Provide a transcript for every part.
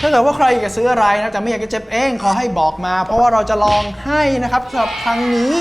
ถ้าเกิดว่าใครอยากจะซื้ออะไรนะแต่ไม่อยากจะเจ็บเองขอให้บอกมา เพราะว่าเราจะลองให้นะครับสำหรับครั้งนี้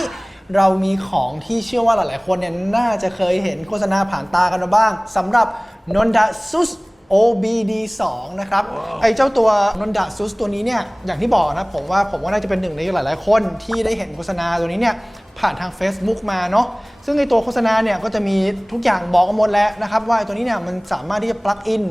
เรามีของที่เชื่อว่าหลาย ๆ คนเนี่ยน่าจะเคยเห็นโฆษณาผ่านตากันมาบ้างสำหรับนนดาซุส OBD 2 นะครับ ไอ้เจ้าตัวนนดาซุสตัวนี้เนี่ย อย่างที่บอกนะผมว่าผมว่าน่าจะเป็นหนึ่งในหลาย ๆ คนที่ได้เห็นโฆษณาตัวนี้เนี่ย ผ่านทาง Facebook มาเนาะซึ่งในตัวโฆษณาเนี่ย ก็จะมีทุกอย่างบอกกันหมดแล้วนะครับ ว่าไอ้ตัวนี้เนี่ย มันสามารถที่จะปลั๊กอิน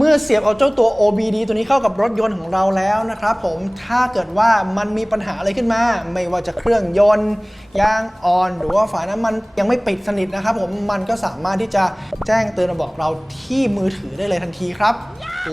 เมื่อเสียบเอาเจ้าตัว OBD ตัวนี้เข้ากับรถยนต์ของเราแล้วนะครับผมถ้าเกิดว่ามันมีปัญหาอะไรขึ้นมา ไม่ว่าจะเครื่องยนต์ยางอ่อน หรือว่าฝาน้ำมันยังไม่ปิดสนิทนะครับผมมันก็สามารถที่จะแจ้งเตือนมาบอกเราที่มือถือได้เลยทันทีครับ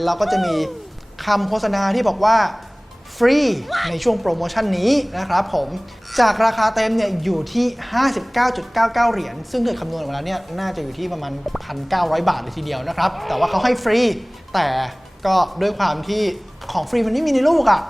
เราก็จะมีคำโฆษณาที่บอกว่า ฟรีในช่วงโปรโมชั่นนี้นะครับผมจากราคาเต็มเนี่ยอยู่ที่ 59.99 เหรียญซึ่งเกิดคำนวณออกมาแล้วเนี่ยน่าจะอยู่ที่ประมาณ 1,900 บาทเลยทีเดียวนะครับ แต่ว่าเขาให้ฟรี แต่ก็ด้วยความที่ของฟรีมันไม่มีในลูกอะ่ะ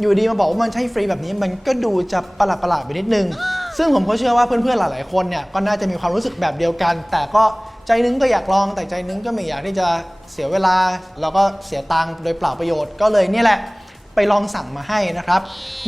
อยู่ดีมาบอกว่ามันใช้ฟรีแบบนี้มันก็ดูจะประหลาดประหลาดๆไปนิดนึง ซึ่งผมก็เชื่อว่าเพื่อนๆหลายๆคนเนี่ยก็น่าจะมีความรู้สึกแบบเดียวกัน แต่ก็ใจนึงก็อยากลองแต่ใจนึงก็ไม่อยากที่จะเสียเวลา แล้วก็เสียตังค์โดยเปล่าประโยชน์ก็เลยนี่แหละ ไปลองสั่งมาให้นะครับ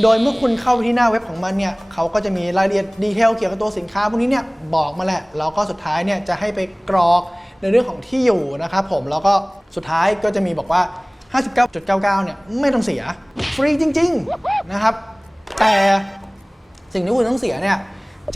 โดยเมื่อคุณเข้าไปที่หน้าเว็บของมันเนี่ยเขาก็จะมีรายละเอียดดีเทลเกี่ยวกับตัวสินค้าพวกนี้เนี่ยบอกมาแหละแล้วก็สุดท้ายเนี่ยจะให้ไปกรอกในเรื่องของที่อยู่นะครับผมแล้วก็สุดท้ายก็จะมีบอกว่า 59.99 เนี่ยไม่ต้องเสีย ฟรีจริง ๆ นะครับ แต่สิ่งที่คุณต้องเสียเนี่ย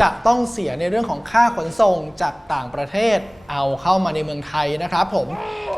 จะต้องเสียในเรื่องของค่าขนส่งจากต่างประเทศเอาเข้ามาในเมืองไทยนะครับผม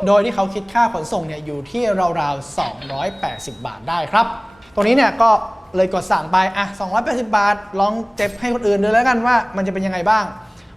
โดยที่เขาคิดค่าขนส่งเนี่ยอยู่ที่ราวๆ 280 บาทได้ครับ ตรงนี้เนี่ยก็เลยกดสั่งไปอะ280 บาท ลองเจ็บให้คนอื่นดูแล้วกันว่ามันจะเป็นยังไงบ้าง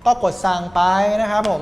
ก็กดสั่งไปนะครับผม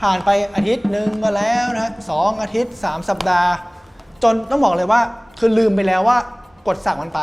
ผ่านไปอาทิตย์หนึ่งมาแล้วนะสองอาทิตย์ 3 สัปดาห์ จนต้องบอกเลยว่าคือลืมไปแล้วว่ากดสั่งมันไป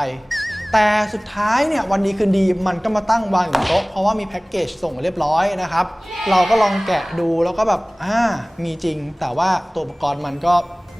แต่สุดท้ายเนี่ยวันดีคืนดีมันก็มาตั้งวางอยู่บนโต๊ะเพราะว่ามีแพ็กเกจส่งเรียบร้อยนะครับ เราก็ลองแกะดูแล้วก็แบบอ่ามีจริง แต่ว่าตัวอุปกรณ์มันก็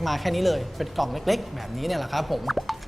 มาแค่นี้เลยเป็นกล่องเล็ก ๆ แบบนี้เนี่ยแหละครับผม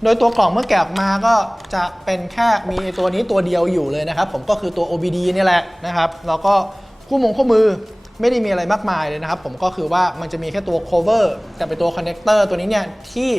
โดยตัวกล่องเมื่อแกะออกมาก็จะเป็นแค่มีตัวนี้ตัวเดียวอยู่เลยนะครับ ผมก็คือตัว OBD เนี่ยแหละนะครับแล้วก็คู่มงคู่มือไม่ได้มีอะไรมากมายเลยนะครับ ผมก็คือว่ามันจะมีแค่ตัว cover กับเป็นตัว connector ตัวนี้เนี่ยที่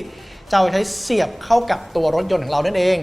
จะเอาไปใช้เสียบเข้ากับตัวรถยนต์ของเรานั่นเอง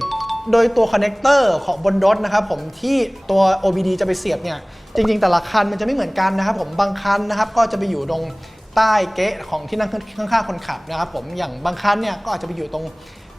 โดยตัวคอนเนคเตอร์ของบนรถนะครับผมที่ตัว OBD จะไปเสียบเนี่ย จริง ๆ แต่ละคันมันจะไม่เหมือนกันนะครับผมบางคันนะครับก็จะไปอยู่ตรงใต้เก๊ะของที่นั่งข้างๆคนขับนะครับผมอย่างบางคันเนี่ยก็อาจจะไปอยู่ตรง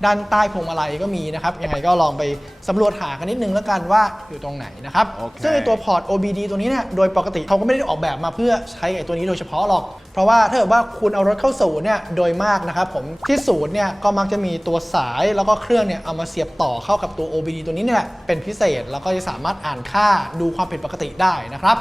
ด้านใต้พวงมาลัยก็มีนะครับยังไงก็ลองไปสำรวจหากันนิดนึงแล้วกันว่าอยู่ตรงไหนนะครับโอเคซึ่งในตัวพอร์ต OBD ตัวนี้เนี่ยโดยปกติเขาก็ไม่ได้ออกแบบมาเพื่อใช้ไอ้ตัวนี้โดยเฉพาะหรอก เพราะว่าถ้าเกิดว่าคุณเอารถเข้าศูนย์เนี่ยโดยมากนะครับผมที่ศูนย์เนี่ยก็มักจะมีตัวสายแล้วก็เครื่องเนี่ยเอามาเสียบต่อเข้ากับตัว OBD ตัวนี้เนี่ยเป็นพิเศษแล้วก็จะสามารถอ่านค่าดูความผิดปกติได้นะครับ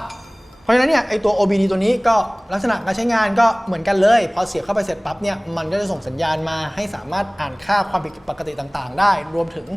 เพราะฉะนั้นเนี่ยไอตัว OBD ตัวนี้ก็ลักษณะการใช้งานก็เหมือนกันเลย พอเสียบเข้าไปเสร็จปั๊บเนี่ยมันก็จะส่งสัญญาณมาให้สามารถอ่านค่าความผิดปกติต่างๆ ได้ รวมถึง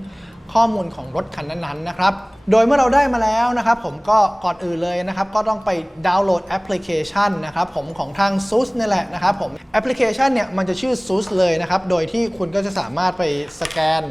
ข้อมูลของรถคันนั้นๆนะครับ โดยเมื่อเราได้มาแล้วนะครับ ผมก็ก่อนอื่นเลยนะครับ ก็ต้องไปดาวน์โหลดแอปพลิเคชันนะครับ ผมของทาง SUS นี่แหละนะครับผมแอปพลิเคชันเนี่ยมันจะชื่อ SUS เลยนะครับ โดยที่คุณก็จะสามารถไปสแกน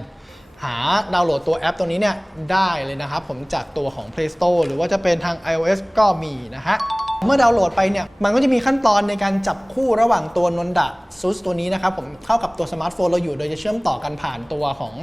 หาดาวน์โหลดตัวแอปตัวนี้เนี่ยได้เลยนะครับผมจากตัวของ Play Store หรือว่าจะเป็นทาง iOS ก็มีนะฮะเมื่อดาวน์โหลดไปเนี่ยมันก็จะมีขั้นตอนในการจับคู่ระหว่างตัวนนดะซุสตัวนี้นะครับผมเข้ากับตัวสมาร์ทโฟนเราอยู่ โดยจะเชื่อมต่อกันผ่านตัวของ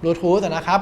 บลูทูธนะครับ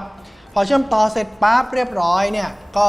พอเชื่อมต่อเสร็จปั๊บเรียบร้อยเนี่ยก็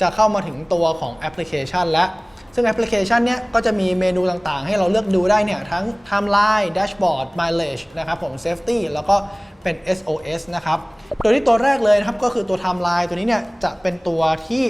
จะเข้ามาถึงตัวของแอปพลิเคชันแล้วซึ่งแอปพลิเคชันเนี้ยก็จะมีเมนูต่างๆ ให้เราเลือกดูได้เนี่ยทั้ง Timeline Dashboard Mileage นะครับผม Safety แล้วก็ เป็น SOS นะครับ โดยที่ตัวแรกเลยนะครับก็คือตัว Timeline ตัวนี้เนี่ยจะเป็นตัวที่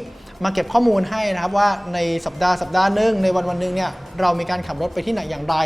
มาเก็บข้อมูลให้นะครับว่าในสัปดาห์สัปดาห์หนึ่งในวันวันหนึ่งเนี่ยเรามีการขับรถไปที่ไหนอย่างไร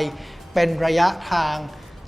เป็นระยะทาง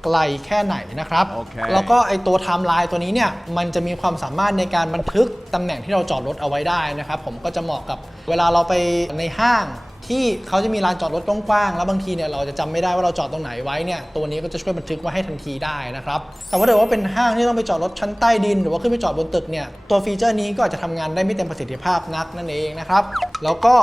ไกลแค่ไหนนะครับโอเคแล้วก็ไอตัวไทม์ไลน์ตัวนี้เนี่ยมันจะมีความสามารถในการบันทึกตำแหน่งที่เราจอดรถเอาไว้ได้นะครับ ผมก็จะเหมาะกับเวลาเราไปในห้าง ที่เขาจะมีลานจอดรถกว้างๆ แล้วบางทีเนี่ยเราจะจำไม่ได้ว่าเราจอดตรงไหนไว้เนี่ยตัวนี้ก็จะช่วยบันทึกไว้ให้ทันทีได้นะครับ แต่ว่าถ้าเกิดว่าเป็นห้างที่ต้องไปจอดรถชั้นใต้ดิน หรือว่าขึ้นไปจอดบนตึกเนี่ยตัวฟีเจอร์นี้ก็อาจจะทำงานได้ไม่เต็มประสิทธิภาพนักนั่นเองนะครับ แล้วก็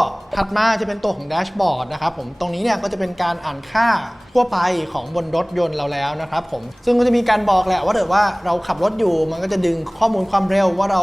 ถัดมาจะเป็นตัวของแดชบอร์ดนะครับผมตรงนี้เนี่ยก็จะเป็นการอ่านค่าทั่วไปของบนรถยนต์เราแล้วนะครับผมซึ่งก็จะมีการบอกแหละว่าเกิดว่าเราขับรถอยู่มันก็จะดึงข้อมูลความเร็วว่าเรา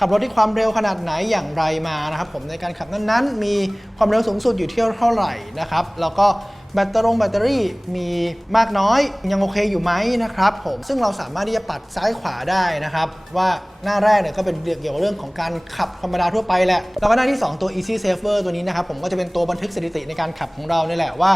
ขับรถที่ความเร็วขนาดไหนอย่างไรมานะครับผมในการขับนั้นๆ มีความเร็วสูงสุดอยู่ที่เท่าไหร่นะครับแล้วก็แบตเตอรี่แบตเตอรี่มีมากน้อยยังโอเคอยู่ไหมนะครับผมซึ่งเราสามารถที่จะปัดซ้ายขวาได้นะครับ ว่าหน้าแรกเนี่ยก็เป็นเกี่ยวกับเรื่องของการขับธรรมดาทั่วไปแหละ แล้วก็หน้าที่ 2 ตัว Easy Saver ตัวนี้นะครับผมก็จะเป็นตัวบันทึกสถิติในการขับของเราเนี่ยแหละว่า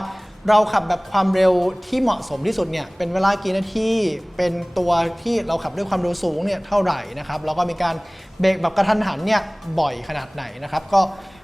เราขับแบบความเร็วที่เหมาะสมที่สุดเนี่ยเป็นเวลากี่นาทีเป็นตัวที่เราขับด้วยความเร็วสูงเนี่ยเท่าไหร่นะครับแล้วก็มีการเบรกแบบกระทันหันเนี่ยบ่อยขนาดไหนนะครับก็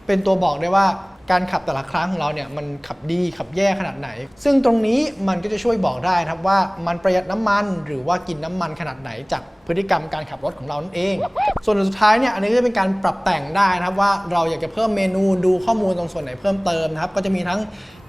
เป็นตัวบอกได้ว่า การขับแต่ละครั้งของเราเนี่ยมันขับดีขับแย่ขนาดไหน ซึ่งตรงนี้มันก็จะช่วยบอกได้นะครับว่ามันประหยัดน้ำมันหรือว่ากินน้ำมันขนาดไหนจากพฤติกรรมการขับรถของเรานั่นเอง ส่วนสุดท้ายเนี่ยอันนี้ก็จะเป็นการปรับแต่งได้นะครับว่าเราอยากจะเพิ่มเมนูดูข้อมูลตรงส่วนไหนเพิ่มเติมนะครับก็จะมีทั้ง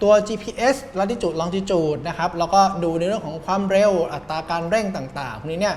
ตัว GPS latitude longitude นะครับแล้วก็ดูในเรื่องของความเร็วอัตราการเร่งต่างๆพวกนี้เนี่ย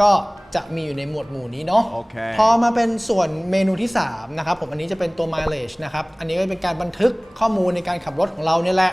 ก็จะมีอยู่ในหมวดหมู่นี้เนาะโอเค พอมาเป็นส่วนเมนูที่ 3 นะครับ ผมอันนี้จะเป็นตัว mileage นะครับ อันนี้ก็เป็นการบันทึกข้อมูลในการขับรถของเราเนี่ยแหละ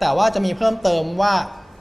แต่ว่าจะมีเพิ่มเติมว่า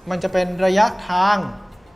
มันจะเป็นระยะทาง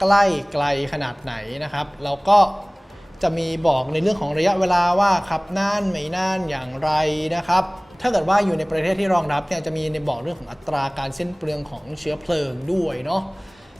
ใกล้ไกลขนาดไหนนะครับ แล้วก็จะมีบอกในเรื่องของระยะเวลาว่าขับนานไม่นานอย่างไรนะครับ ถ้าเกิดว่าอยู่ในประเทศที่รองรับเนี่ยจะมีในบอกเรื่องของอัตราการสิ้นเปลืองของเชื้อเพลิงด้วยเนาะ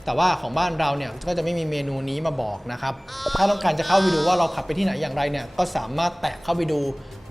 แต่ว่าของบ้านเราเนี่ยก็จะไม่มีเมนูนี้มาบอกนะครับ ถ้าต้องการจะเข้าไปดูว่าเราขับไปที่ไหนอย่างไรเนี่ยก็สามารถแตะเข้าไปดู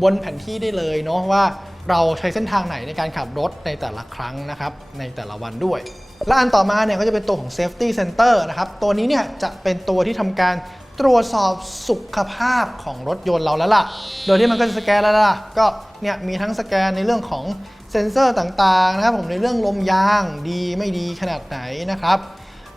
บนแผนที่ได้เลยเนาะว่าเราใช้เส้นทางไหนในการขับรถในแต่ละครั้งนะครับในแต่ละวันด้วย และอันต่อมาเนี่ยก็จะเป็นตัวของ safety center นะครับตัวนี้เนี่ยจะเป็นตัวที่ทำการตรวจสอบสุขภาพของรถยนต์เราแล้วล่ะ โดยที่มันก็จะสแกนแล้วล่ะ ก็เนี่ยมีทั้งสแกนในเรื่องของเซ็นเซอร์ต่างๆนะครับผมในเรื่องลมยางดีไม่ดีขนาดไหนนะครับ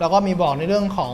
แล้วก็มีบอกในเรื่องของ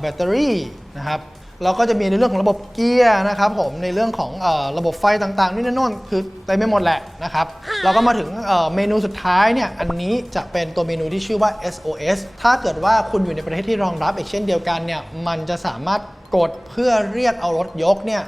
แบตเตอรี่นะครับแล้วก็จะมีในเรื่องของระบบเกียร์นะครับผมในเรื่องของอระบบไฟต่างๆนี่นั่นโน่นคือเต็มไปหมดแหละนะครับแล้วก็มาถึงเมนูสุดท้ายเนี่ยอันนี้จะเป็นตัวเมนูที่ชื่อว่า SOS ถ้าเกิดว่าคุณอยู่ในประเทศที่รองรับอีกเช่นเดียวกันเนี่ยมันจะสามารถกดเพื่อเรียกเอารถยกเนี่ย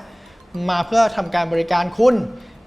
มาเพื่อทำการบริการคุณ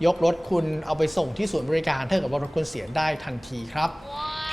ยกรถคุณเอาไปส่งที่ศูนย์บริการถ้าเกิดว่ารถคุณเสียได้ทันทีครับ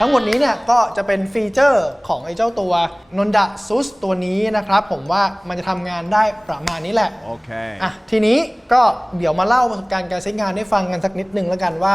ทั้งหมดนี้เนี่ยก็จะเป็นฟีเจอร์ของไอ้เจ้าตัวนนดะซุสตัวนี้นะครับ ผมว่ามันจะทำงานได้ประมาณนี้แหละ Okay. อะทีนี้ก็เดี๋ยวมาเล่าประสบการณ์การใช้งานให้ฟังกันสักนิดนึงแล้วกันว่า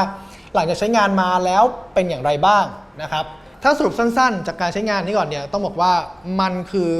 หลังจากใช้งานมาแล้วเป็นอย่างไรบ้างนะครับ ถ้าสรุปสั้นๆ จากการใช้งานนี้ก่อนเนี่ยต้องบอกว่ามันคือ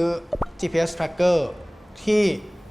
GPS tracker ที่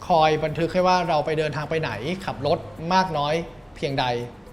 คอยบันทึกให้ว่าเราไปเดินทางไปไหนขับรถมากน้อยเพียงใด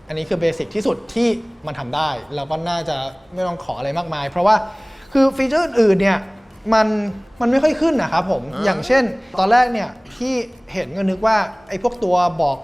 อันนี้คือเบสิกที่สุดที่มันทำได้ แล้วก็น่าจะไม่ต้องขออะไรมากมาย เพราะว่าคือฟีเจอร์อื่นๆเนี่ยมันมันไม่ค่อยขึ้นนะครับผมอย่างเช่น ตอนแรกเนี่ยที่เห็นก็นึกว่าไอ้พวกตัวบอก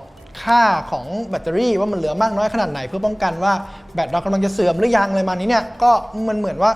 ค่าของแบตเตอรี่ว่ามันเหลือมากน้อยขนาดไหน เพื่อป้องกันว่าแบตเรากำลังจะเสื่อมหรือยังอะไรมานี้เนี่ยก็มันเหมือนว่า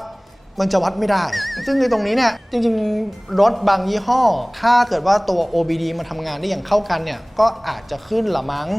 มันจะวัดไม่ได้ ซึ่งในตรงนี้เนี่ยจริงๆ รถบางยี่ห้อ ถ้าเกิดว่าตัว OBD มันทำงานได้อย่างเข้ากันเนี่ย ก็อาจจะขึ้นละมั้ง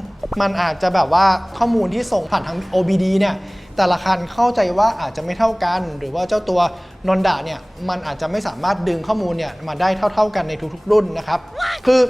มันอาจจะแบบว่าข้อมูลที่ส่งผ่านทาง OBD เนี่ย แต่ละคันเข้าใจว่าอาจจะไม่เท่ากัน หรือว่าเจ้าตัวนอนดาเนี่ย มันอาจจะไม่สามารถดึงข้อมูลเนี่ยมาได้เท่า ๆกันในทุกๆ รุ่นนะครับ คือ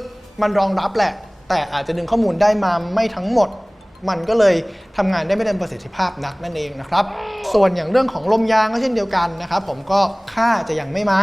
มันรองรับแหละ แต่อาจจะดึงข้อมูลได้มาไม่ทั้งหมด มันก็เลยทำงานได้ไม่เต็มประสิทธิภาพนักนั่นเองนะครับ ส่วนอย่างเรื่องของลมยางก็เช่นเดียวกันนะครับ ผมก็ค่าจะยังไม่มา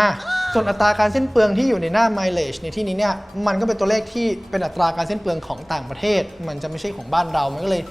ส่วนอัตราการสิ้นเปลืองที่อยู่ในหน้า mileage ในที่นี้เนี่ยมันก็เป็นตัวเลขที่เป็นอัตราการสิ้นเปลืองของต่างประเทศ มันจะไม่ใช่ของบ้านเรามันก็เลย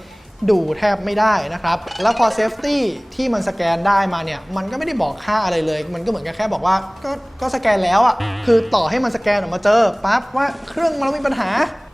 ดูแทบไม่ได้นะครับ แล้วพอ safety ที่มันสแกนได้มาเนี่ย มันก็ไม่ได้บอกค่าอะไรเลย มันก็เหมือนกับแค่บอกว่า ก็ก็สแกนแล้วอะ่ะ คือต่อให้มันสแกนออกมาเจอปั๊บว่าเครื่องมันมีปัญหา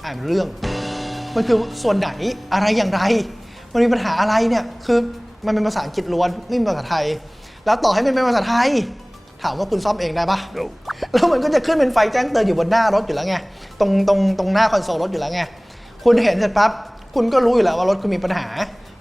อ่านเรื่อง มันคือส่วนไหนอะไรอย่างไร มันมีปัญหาอะไรเนี่ยคือมันเป็นภาษาอังกฤษล้วนไม่มีภาษาไทย แล้วต่อให้มันเป็นภาษาไทย ถามว่าคุณซ่อมเองได้ปะ No แล้วมันก็จะขึ้นเป็นไฟแจ้งเตือนอยู่บนหน้ารถอยู่แล้วไงตรงตรงตรงหน้าคอนโซลรถอยู่แล้วไงคุณเห็นเสร็จปั๊บคุณก็รู้อยู่แล้วว่ารถคุณมีปัญหา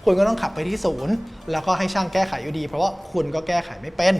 คุณก็ต้องขับไปที่ศูนย์ แล้วก็ให้ช่างแก้ไขอยู่ดี เพราะว่าคุณก็แก้ไขไม่เป็น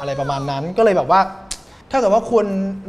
อะไรประมาณนั้นก็เลยแบบว่า ถ้าเกิดว่าคุณ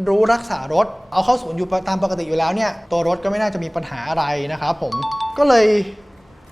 รู้รักษารถ เอาเข้าศูนย์อยู่ตามปกติอยู่แล้วเนี่ยตัวรถก็ไม่น่าจะมีปัญหาอะไรนะครับผมก็เลย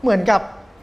เหมือนกับ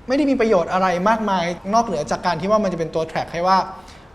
ไม่ได้มีประโยชน์อะไรมากมาย นอกเหนือจากการที่ว่ามันจะเป็นตัวแทร็กให้ว่า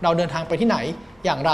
เราเดินทางไปที่ไหนอย่างไร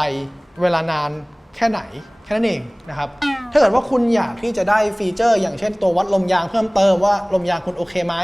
เวลานานแค่ไหนแค่นั้นเองนะครับถ้าเกิดว่าคุณอยากที่จะได้ฟีเจอร์ อย่างเช่นตัววัดลมยางเพิ่มเติมว่าลมยางคุณโอเคไหม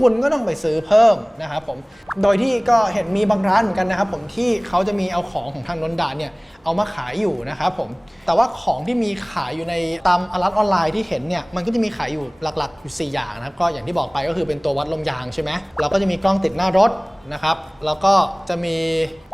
คุณก็ต้องไปซื้อเพิ่มนะครับผม โดยที่ก็เห็นมีบางร้านเหมือนกันนะครับผมที่เขาจะมีเอาของของทางนนดาเนี่ยเอามาขายอยู่นะครับผม แต่ว่าของที่มีขายอยู่ในตามอลัดออนไลน์ที่เห็นเนี่ยมันก็จะมีขายอยู่หลักๆอยู่ 4 อย่างนะครับ ก็อย่างที่บอกไปก็คือเป็นตัววัดลมยางใช่ไหมแล้วก็จะมีกล้องติดหน้ารถนะครับ แล้วก็จะมี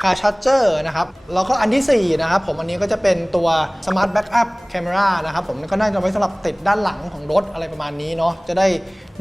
คาชาร์เจอร์นะครับ แล้วก็อันทีสี่ 4 นะครับผมอันนี้ก็จะเป็นตัว Smart Backup Camera นะครับผมก็น่าจะไว้สำหรับติดด้านหลังของรถอะไรประมาณนี้เนาะจะได้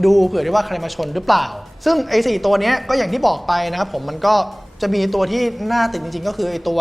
ดูเผื่อได้ว่าใครมาชนหรือเปล่า ซึ่งไอ้สตัวเนี้ยก็อย่างที่บอกไปนะครับผมมันก็จะมีตัวที่น่าติดจริง ๆ ก็คือไอ้ตัว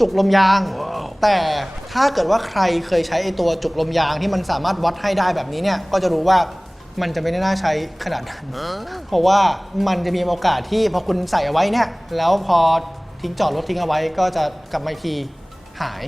จุกลมยางแต่ถ้าเกิดว่าใครเคยใช้ไอตัวจุกลมยางที่มันสามารถวัดให้ได้แบบนี้เนี่ยก็จะรู้ว่ามันจะไม่ได้น่าใช้ขนาดนั้น เพราะว่ามันจะมีโอกาสที่พอคุณใส่เอาไว้เนี่ย แล้วพอ ทิ้งจอดรถทิ้งเอาไว้ ก็จะกลับมาอีกทีหาย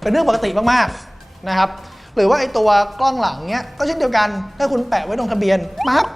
เป็นเรื่องปกติมากๆนะครับ หรือว่าไอตัวกล้องหลังเนี้ยก็เช่นเดียวกัน ถ้าคุณแปะไว้ตรงทะเบียนปั๊บ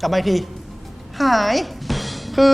กลับมาอีกที หาย คือ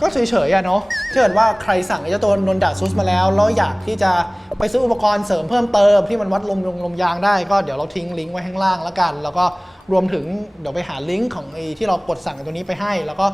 ก็เฉยๆอะเนาะถ้าเกิดว่าใครสั่งไอ้เจ้าตัวนนดาซุสมาแล้วแล้วอยากที่จะไปซื้ออุปกรณ์เสริมเพิ่มเติมที่มันวัดลมลมลมยางได้ก็เดี๋ยวเราทิ้งลิงก์ไว้ข้างล่างแล้วกัน แล้วก็รวมถึงเดี๋ยวไปหาลิงก์ของไอ้ที่เรากดสั่งตัวนี้ไปให้ แล้วก็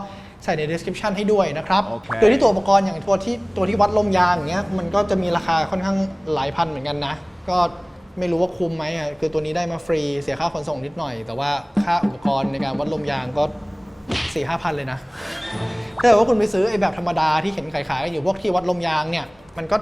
ใส่ใน description ให้ด้วยนะครับโอเคโดยที่ตัวอุปกรณ์อย่างตัวที่ตัวที่วัดลมยางอย่างเงี้ยมันก็จะมีราคาค่อนข้างหลายพันเหมือนกันนะ ก็ไม่รู้ว่าคุ้มไหมอะคือตัวนี้ได้มาฟรีเสียค่าขนส่งนิดหน่อย แต่ว่าค่าอุปกรณ์ในการวัดลมยางก็สี่ห้าพันเลยนะ ถ้าเกิดว่าคุณไปซื้อไอ้แบบธรรมดาที่เห็นขายๆกันอยู่พวกที่วัดลมยางเนี่ย มันก็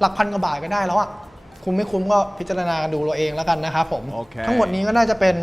หลักพันกว่าบาทก็ได้แล้วอะ คุ้มไม่คุ้มก็พิจารณาดูเราเองแล้วกันนะครับผมโอเคทั้งหมดนี้ก็น่าจะเป็น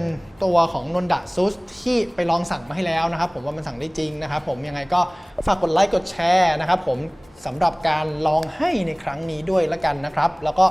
ตัวของนนดะซุสที่ไปลองสั่งมาให้แล้วนะครับผมว่ามันสั่งได้จริงนะครับผมยังไงก็ฝากกดไลค์กดแชร์นะครับผมสำหรับการลองให้ในครั้งนี้ด้วยแล้วกันนะครับ แล้วก็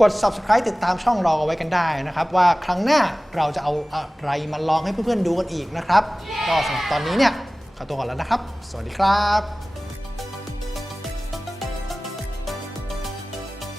กด subscribe ติดตามช่องเราเอาไว้กันได้นะครับ ว่าครั้งหน้าเราจะเอาอะไรมาลองให้เพื่อนๆดูกันอีกนะครับ ก็สำหรับตอนนี้เนี่ยขอตัวก่อนแล้วนะครับ สวัสดีครับ